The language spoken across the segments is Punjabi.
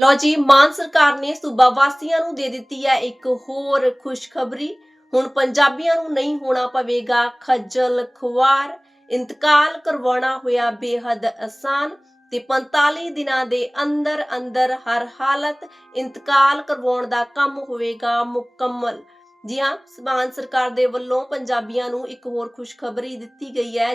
ਲੋ ਜੀ, ਮਾਨ ਸਰਕਾਰ ਨੇ ਸੂਬਾ ਵਾਸੀਆਂ ਨੂੰ ਦੇ ਦਿੱਤੀ ਹੈ ਇੱਕ ਹੋਰ ਖੁਸ਼ਖਬਰੀ। ਹੁਣ ਪੰਜਾਬੀਆਂ ਨੂੰ ਨਹੀਂ ਹੋਣਾ ਪਵੇਗਾ ਖੱਜਲ ਖੁਆਰ। ਇੰਤਕਾਲ ਕਰਵਾਉਣਾ ਹੋਇਆ ਬੇਹੱਦ ਆਸਾਨ ਤੇ 45 ਦਿਨਾਂ ਦੇ ਅੰਦਰ ਅੰਦਰ ਹਰ ਹਾਲਤ ਇੰਤਕਾਲ ਕਰਵਾਉਣ ਦਾ ਕੰਮ ਹੋਵੇਗਾ ਮੁਕੰਮਲ। ਜੀ ਹਾਂ, ਸਮਾਨ ਸਰਕਾਰ ਦੇ ਵੱਲੋਂ ਪੰਜਾਬੀਆਂ ਨੂੰ ਇੱਕ ਹੋਰ ਖੁਸ਼ਖਬਰੀ ਦਿੱਤੀ ਗਈ ਹੈ,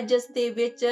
ਜਿਸ ਦੇ ਵਿੱਚ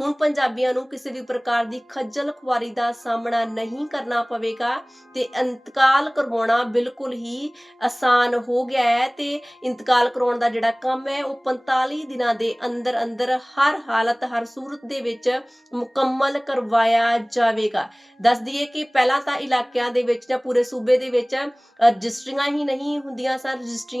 ਹੁਣ ਪੰਜਾਬੀਆਂ ਨੂੰ ਕਿਸੇ ਵੀ ਪ੍ਰਕਾਰ ਦੀ ਖੱਜਲ ਖੁਆਰੀ ਦਾ ਸਾਹਮਣਾ ਨਹੀਂ ਕਰਨਾ ਪਵੇਗਾ ਤੇ ਇੰਤਕਾਲ ਕਰਵਾਉਣਾ ਬਿਲਕੁਲ ਹੀ ਆਸਾਨ ਹੋ ਗਿਆ ਹੈ ਤੇ ਇੰਤਕਾਲ ਕਰਾਉਣ ਦਾ ਜਿਹੜਾ ਕੰਮ ਹੈ, ਉਹ 45 ਦਿਨਾਂ ਦੇ ਅੰਦਰ ਅੰਦਰ ਹਰ ਹਾਲਤ, ਹਰ ਸੂਰਤ ਦੇ ਵਿੱਚ ਮੁਕੰਮਲ ਕਰਵਾਇਆ ਜਾਵੇਗਾ। ਦੱਸ ਦਈਏ ਕਿ ਪਹਿਲਾਂ ਤਾਂ ਇਲਾਕਿਆਂ ਦੇ ਵਿੱਚ ਜਾਂ ਪੂਰੇ ਸੂਬੇ ਦੇ ਵਿੱਚ ਰਜਿਸਟਰੀਆਂ ਹੀ ਨਹੀਂ ਹੁੰਦੀਆਂ ਸਨ, ਰਜਿਸਟਰੀਆਂ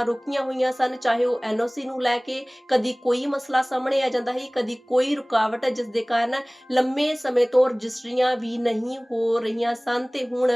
ਰੁਕੀਆਂ ਹੋਈਆਂ ਸਨ, ਚਾਹੇ ਉਹ ਐਨਓਸੀ ਨੂੰ ਲੈ ਕੇ ਕਦੀ ਕੋਈ ਮਸਲਾ ਸਾਹਮਣੇ ਆ ਜਾਂਦਾ ਸੀ, ਕਦੀ ਕੋਈ ਰੁਕਾਵਟ ਜਿਸ ਦੇ ਕਾਰਨ ਲੰਮੇ ਸਮੇਂ ਤੋਂ ਰਜਿਸਟਰੀਆਂ ਵੀ ਨਹੀਂ ਹੋ ਰਹੀਆਂ ਸਨ ਤੇ ਹੁਣ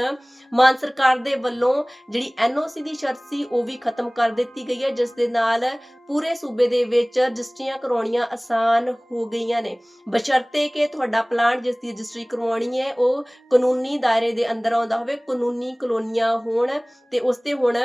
ਮਾਨ ਸਰਕਾਰ ਦੇ ਵੱਲੋਂ ਜਿਹੜੀ ਐਨਓਸੀ ਦੀ ਸ਼ਰਤ ਸੀ, ਉਹ ਵੀ ਖਤਮ ਕਰ ਦਿੱਤੀ ਗਈ ਹੈ, ਜਿਸ ਦੇ ਨਾਲ ਪੂਰੇ ਸੂਬੇ ਦੇ ਵਿੱਚ ਰਜਿਸਟਰੀਆਂ ਕਰਾਉਣੀਆਂ ਆਸਾਨ ਹੋ ਗਈਆਂ ਨੇ। ਬਸ਼ਰਤੇ ਕਿ ਤੁਹਾਡਾ ਪਲਾਨ ਜਿਸ ਦੀ ਰਜਿਸਟਰੀ ਕਰਵਾਉਣੀ ਹੈ, ਉਹ ਕਾਨੂੰਨੀ ਦਾਇਰੇ ਦੇ ਅੰਦਰ ਆਉਂਦਾ ਹੋਵੇ, ਕਾਨੂੰਨੀ ਕਲੋਨੀਆਂ ਹੋਣ ਤੇ ਉਸ ਤੇ ਹੁਣ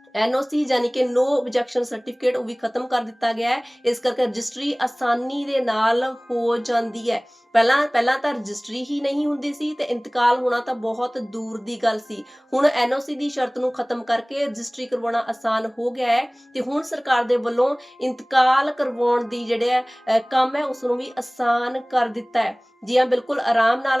ਐਨਓਸੀ ਯਾਨੀ ਕਿ ਨੋ ਆਬਜੈਕਸ਼ਨ ਸਰਟੀਫਿਕੇਟ ਉਹ ਵੀ ਖਤਮ ਕਰ ਦਿੱਤਾ ਗਿਆ ਹੈ। ਇਸ ਕਰਕੇ ਰਜਿਸਟਰੀ ਆਸਾਨੀ ਦੇ ਨਾਲ ਹੋ ਜਾਂਦੀ ਹੈ। ਪਹਿਲਾਂ ਪਹਿਲਾਂ ਤਾਂ ਰਜਿਸਟਰੀ ਹੀ ਨਹੀਂ ਹੁੰਦੀ ਸੀ ਤੇ ਇੰਤਕਾਲ ਹੋਣਾ ਤਾਂ ਬਹੁਤ ਦੂਰ ਦੀ ਗੱਲ ਸੀ। ਹੁਣ ਐਨਓਸੀ ਦੀ ਸ਼ਰਤ ਨੂੰ ਖਤਮ ਕਰਕੇ ਰਜਿਸਟਰੀ ਕਰਵਾਉਣਾ ਆਸਾਨ ਹੋ ਗਿਆ ਹੈ ਤੇ ਹੁਣ ਸਰਕਾਰ ਦੇ ਵੱਲੋਂ ਇੰਤਕਾਲ ਕਰਵਾਉਣ ਦੀ ਜਿਹੜਾ ਕੰਮ ਹੈ ਉਸ ਨੂੰ ਵੀ ਆਸਾਨ ਕਰ ਦਿੱਤਾ ਹੈ। ਜੀ ਹਾਂ, ਬਿਲਕੁਲ ਆਰਾਮ ਨਾਲ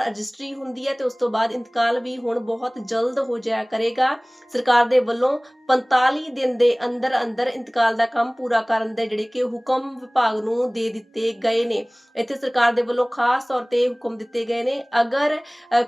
ਰਜਿਸਟਰੀ ਹੁੰਦੀ ਹੈ ਤੇ ਉਸ ਤੋਂ ਬਾਅਦ ਇੰਤਕਾਲ ਵੀ ਹੁਣ ਬਹੁਤ ਜਲਦ ਹੋ ਜਾਇਆ ਕਰੇਗਾ। ਸਰਕਾਰ ਦੇ ਵੱਲੋਂ 45 ਦਿਨ ਦੇ ਅੰਦਰ ਅੰਦਰ ਇੰਤਕਾਲ ਦਾ ਕੰਮ ਪੂਰਾ ਕਰਨ ਦੇ ਜਿਹੜੇ ਕਿ ਹੁਕਮ ਵਿਭਾਗ ਨੂੰ ਦੇ ਦਿੱਤੇ ਗਏ ਨੇ। ਇੱਥੇ ਸਰਕਾਰ ਦੇ ਵੱਲੋਂ ਖਾਸ ਤੌਰ ਤੇ ਹੁਕਮ ਦਿੱਤੇ ਗਏ ਨੇ। ਅਗਰ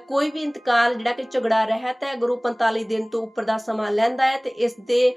ਕੋਈ ਵੀ ਇੰਤਕਾਲ ਜਿਹੜਾ ਕਿ ਝਗੜਾ ਰਹਿਤ ਹੈ, ਅਗਰ ਉਹ 45 ਦਿਨ ਤੋਂ ਉੱਪਰ ਦਾ ਸਮਾਂ ਲੈਂਦਾ ਹੈ, ਤੇ ਇਸ ਦੇ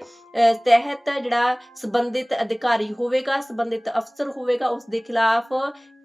ਤਹਿਤ ਜਿਹੜਾ ਸੰਬੰਧਿਤ ਅਧਿਕਾਰੀ ਹੋਵੇਗਾ, ਸੰਬੰਧਿਤ ਅਫਸਰ ਹੋਵੇਗਾ, ਉਸ ਦੇ ਖਿਲਾਫ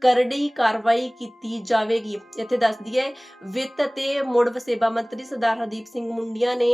ਕਰੜੀ ਕਾਰਵਾਈ ਕੀਤੀ ਜਾਵੇਗੀ। ਇੱਥੇ ਦੱਸ ਦਈਏ, ਵਿੱਤ ਅਤੇ ਮੁੜ ਵਸੇਬਾ ਮੰਤਰੀ ਸਰਦਾਰ ਹਰਦੀਪ ਸਿੰਘ ਮੁੰਡੀਆਂ ਨੇ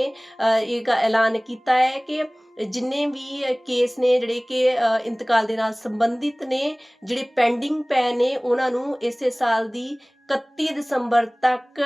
ਇਹ ਐਲਾਨ ਕੀਤਾ ਹੈ ਕਿ ਜਿੰਨੇ ਵੀ ਕੇਸ ਨੇ ਜਿਹੜੇ ਕਿ ਇੰਤਕਾਲ ਦੇ ਨਾਲ ਸੰਬੰਧਿਤ ਨੇ, ਜਿਹੜੇ ਪੈਂਡਿੰਗ ਪਏ ਨੇ, ਉਹਨਾਂ ਨੂੰ ਇਸੇ ਸਾਲ ਦੀ 31 ਦਸੰਬਰ ਤੱਕ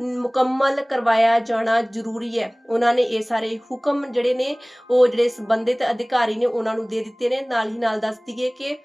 ਮੁਕੰਮਲ ਕਰਵਾਇਆ ਜਾਣਾ ਜ਼ਰੂਰੀ ਹੈ। ਉਹਨਾਂ ਨੇ ਇਹ ਸਾਰੇ ਹੁਕਮ ਜਿਹੜੇ ਨੇ, ਉਹ ਜਿਹੜੇ ਸੰਬੰਧਿਤ ਅਧਿਕਾਰੀ ਨੇ, ਉਹਨਾਂ ਨੂੰ ਦੇ ਦਿੱਤੇ ਨੇ। ਨਾਲ ਹੀ ਨਾਲ ਦੱਸ ਦਈਏ ਕਿ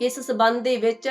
ਇਸ ਸਬੰਧ ਦੇ ਵਿੱਚ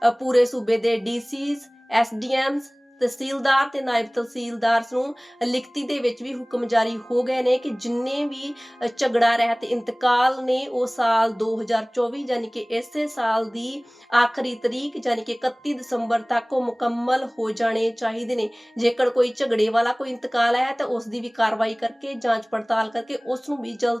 ਪੂਰੇ ਸੂਬੇ ਦੇ ਡੀਸੀਜ਼ ਐਸਡੀਐਮਸ ਤਹਿਸੀਲਦਾਰ ਤੇ ਨਾਇਬ ਤਹਿਸੀਲਦਾਰ ਨੂੰ ਲਿਖਤੀ ਦੇ ਵਿੱਚ ਵੀ ਹੁਕਮ ਜਾਰੀ ਹੋ ਗਏ ਨੇ ਕਿ ਜਿੰਨੇ ਵੀ ਝਗੜਾ ਰਹਿਤ ਇੰਤਕਾਲ ਨੇ, ਉਹ ਸਾਲ 2024 ਯਾਨੀ ਕਿ ਇਸੇ ਸਾਲ ਦੀ ਆਖਰੀ ਤਰੀਕ ਯਾਨੀ ਕਿ 31 ਦਸੰਬਰ ਤੱਕ ਉਹ ਮੁਕੰਮਲ ਹੋ ਜਾਣੇ ਚਾਹੀਦੇ ਨੇ। ਜੇਕਰ ਕੋਈ ਝਗੜੇ ਵਾਲਾ ਕੋਈ ਇੰਤਕਾਲ ਹੈ ਤਾਂ ਉਸ ਦੀ ਵੀ ਕਾਰਵਾਈ ਕਰਕੇ, ਜਾਂਚ ਪੜਤਾਲ ਕਰਕੇ ਉਸ ਨੂੰ ਵੀ ਜਲਦ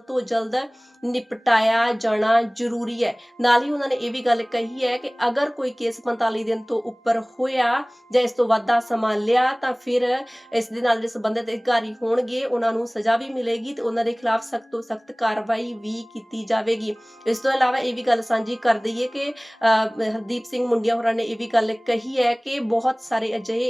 ਤੋਂ ਜਲਦ ਨਿਪਟਾਇਆ ਜਾਣਾ ਜ਼ਰੂਰੀ ਹੈ। ਨਾਲ ਹੀ ਉਹਨਾਂ ਨੇ ਇਹ ਵੀ ਗੱਲ ਕਹੀ ਹੈ ਕਿ ਅਗਰ ਕੋਈ ਕੇਸ 45 ਦਿਨ ਤੋਂ ਉੱਪਰ ਹੋਇਆ ਜਾਂ ਇਸ ਤੋਂ ਵੱਧ ਦਾ ਸਮਾਂ ਲਿਆ, ਤਾਂ ਫਿਰ ਇਸ ਦੇ ਨਾਲ ਜਿਹੜੇ ਸੰਬੰਧਿਤ ਅਧਿਕਾਰੀ ਹੋਣਗੇ, ਉਹਨਾਂ ਨੂੰ ਸਜ਼ਾ ਵੀ ਮਿਲੇਗੀ ਤੇ ਉਹਨਾਂ ਦੇ ਖਿਲਾਫ ਸਖਤ ਤੋਂ ਸਖਤ ਕਾਰਵਾਈ ਵੀ ਕੀਤੀ ਜਾਵੇਗੀ। ਇਸ ਤੋਂ ਇਲਾਵਾ ਇਹ ਵੀ ਗੱਲ ਸਾਂਝੀ ਕਰ ਦਈਏ ਕਿ ਹਰਦੀਪ ਸਿੰਘ ਮੁੰਡਿਆ ਹੋਰਾਂ ਨੇ ਇਹ ਵੀ ਗੱਲ ਕਹੀ ਹੈ ਕਿ ਬਹੁਤ ਸਾਰੇ ਅਜਿਹੇ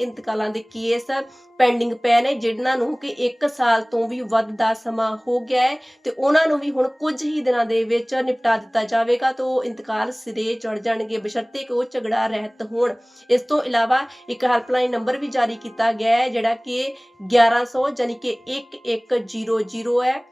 ਇੰਤਕਾਲਾਂ ਦੇ ਕੇਸ ਪੈਂਡਿੰਗ ਪਏ ਨੇ, ਜਿਨ੍ਹਾਂ ਨੂੰ ਕਿ 1 ਸਾਲ ਤੋਂ ਵੀ ਵੱਧ ਦਾ ਸਮਾਂ ਹੋ ਗਿਆ ਹੈ ਤੇ ਉਹਨਾਂ ਨੂੰ ਵੀ ਹੁਣ ਕੁਝ ਹੀ ਦਿਨਾਂ ਦੇ ਵਿੱਚ ਨਿਪਟਾ ਦਿੱਤਾ ਜਾਵੇਗਾ ਤਾਂ ਉਹ ਇੰਤਕਾਲ ਸਿਰੇ ਚੜ ਜਾਣਗੇ, ਬਸ਼ਰਤੇ ਕਿ ਉਹ ਝਗੜਾ ਰਹਿਤ ਹੋਣ। ਇਸ ਤੋਂ ਇਲਾਵਾ ਇੱਕ ਹੈਲਪਲਾਈਨ ਨੰਬਰ ਵੀ ਜਾਰੀ ਕੀਤਾ ਗਿਆ ਹੈ, ਜਿਹੜਾ ਕਿ 1100 ਯਾਨੀ ਕਿ 1100 ਹੈ।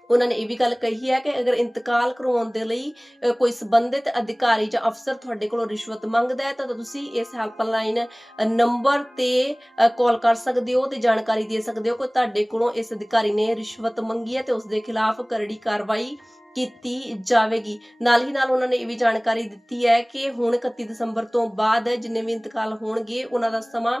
ਉਹਨਾਂ ਨੇ ਇਹ ਵੀ ਗੱਲ ਕਹੀ ਹੈ ਕਿ ਅਗਰ ਇੰਤਕਾਲ ਕਰਵਾਉਣ ਦੇ ਲਈ ਕੋਈ ਸੰਬੰਧਿਤ ਅਧਿਕਾਰੀ ਜਾਂ ਅਫਸਰ ਤੁਹਾਡੇ ਕੋਲੋਂ ਰਿਸ਼ਵਤ ਮੰਗਦਾ ਹੈ, ਤਾਂ ਤੁਸੀਂ ਇਸ ਹੈਲਪਲਾਈਨ ਨੰਬਰ ਤੇ ਕਾਲ ਕਰ ਸਕਦੇ ਹੋ ਤੇ ਜਾਣਕਾਰੀ ਦੇ ਸਕਦੇ ਹੋ ਕਿ ਤੁਹਾਡੇ ਕੋਲੋਂ ਇਸ ਅਧਿਕਾਰੀ ਨੇ ਰਿਸ਼ਵਤ ਮੰਗੀ ਹੈ ਤੇ ਉਸ ਦੇ ਖਿਲਾਫ ਕਰੜੀ ਕਾਰਵਾਈ ਕੀਤੀ ਜਾਵੇਗੀ। ਨਾਲ ਹੀ ਨਾਲ ਉਹਨਾਂ ਨੇ ਇਹ ਵੀ ਜਾਣਕਾਰੀ ਦਿੱਤੀ ਹੈ ਕਿ ਹੁਣ 31 ਦਸੰਬਰ ਤੋਂ ਬਾਅਦ ਜਿੰਨੇ ਵੀ ਇੰਤਕਾਲ ਹੋਣਗੇ, ਉਹਨਾਂ ਦਾ ਸਮਾਂ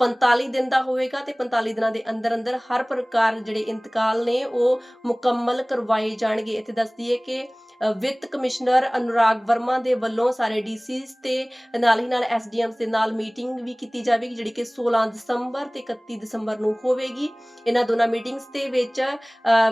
45 ਦਿਨ ਦਾ ਹੋਵੇਗਾ ਤੇ 45 ਦਿਨਾਂ ਦੇ ਅੰਦਰ ਅੰਦਰ ਹਰ ਪ੍ਰਕਾਰ ਜਿਹੜੇ ਇੰਤਕਾਲ ਨੇ, ਉਹ ਮੁਕੰਮਲ ਕਰਵਾਏ ਜਾਣਗੇ। ਇੱਥੇ ਦੱਸ ਦਈਏ ਕਿ ਵਿੱਤ ਕਮਿਸ਼ਨਰ ਅਨੁਰਾਗ ਵਰਮਾ ਦੇ ਵੱਲੋਂ ਸਾਰੇ ਡੀਸੀਸ ਤੇ ਨਾਲ ਹੀ ਨਾਲ ਐਸਡੀਐਮਸ ਦੇ ਨਾਲ ਮੀਟਿੰਗ ਵੀ ਕੀਤੀ ਜਾਵੇਗੀ, ਜਿਹੜੀ ਕਿ 16 ਦਸੰਬਰ ਤੇ 31 ਦਸੰਬਰ ਨੂੰ ਹੋਵੇਗੀ। ਇਹਨਾਂ ਦੋਨਾਂ ਮੀਟਿੰਗਸ ਦੇ ਵਿੱਚ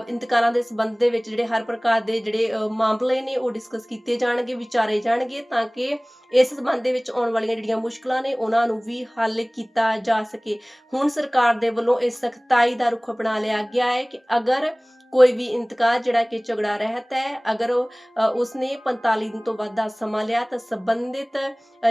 ਇੰਤਕਾਲਾਂ ਦੇ ਸੰਬੰਧ ਦੇ ਵਿੱਚ ਜਿਹੜੇ ਹਰ ਪ੍ਰਕਾਰ ਦੇ ਜਿਹੜੇ ਮਾਮਲੇ ਨੇ ਉਹ ਡਿਸਕਸ ਕੀਤੇ ਜਾਣਗੇ, ਵਿਚਾਰੇ ਜਾਣਗੇ ਤਾਂ ਕਿ ਇਸ ਸੰਬੰਧ ਦੇ ਵਿੱਚ ਆਉਣ ਵਾਲੀਆਂ ਜਿਹੜੀਆਂ ਮੁਸ਼ਕਲਾਂ ਨੇ ਉਹਨਾਂ ਨੂੰ ਵੀ ਹੱਲ ਕੀਤਾ ਜਾ ਸਕੇ। ਹੁਣ ਸਰਕਾਰ ਦੇ ਵੱਲੋਂ ਇਸ ਸਖਤਾਈ ਦਾ ਰੁਖ ਅਪਣਾ ਲਿਆ ਗਿਆ ਹੈ ਕਿ ਅਗਰ ਕੋਈ ਵੀ ਇੰਤਕਾਲ ਜਿਹੜਾ ਕਿ ਝਗੜਾ ਰਹਿਤ ਹੈ ਅਗਰ ਉਹ, 45 ਦਿਨ ਤੋਂ ਵੱਧ ਦਾ ਸਮਾਂ ਲਿਆ ਤਾਂ ਸੰਬੰਧਿਤ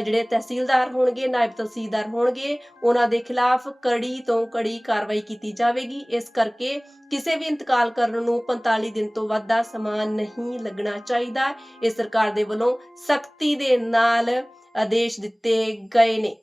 ਜਿਹੜੇ ਤਹਿਸੀਲਦਾਰ ਹੋਣਗੇ ਨਾਇਬ ਤਹਿਸੀਲਦਾਰ ਹੋਣਗੇ ਉਹਨਾਂ ਦੇ ਖਿਲਾਫ ਕੜੀ ਤੋਂ ਕੜੀ ਕਾਰਵਾਈ ਕੀਤੀ ਜਾਵੇਗੀ। ਇਸ ਕਰਕੇ ਕਿਸੇ ਵੀ ਇੰਤਕਾਲ ਕਰਨ ਨੂੰ 45 ਦਿਨ ਤੋਂ ਵੱਧ ਦਾ ਸਮਾਂ ਨਹੀਂ ਲੱਗਣਾ ਚਾਹੀਦਾ। ਇਹ ਸਰਕਾਰ ਦੇ ਵੱਲੋਂ ਸਖਤੀ ਦੇ ਨਾਲ ਆਦੇਸ਼ ਦਿੱਤੇ ਗਏ ਨੇ।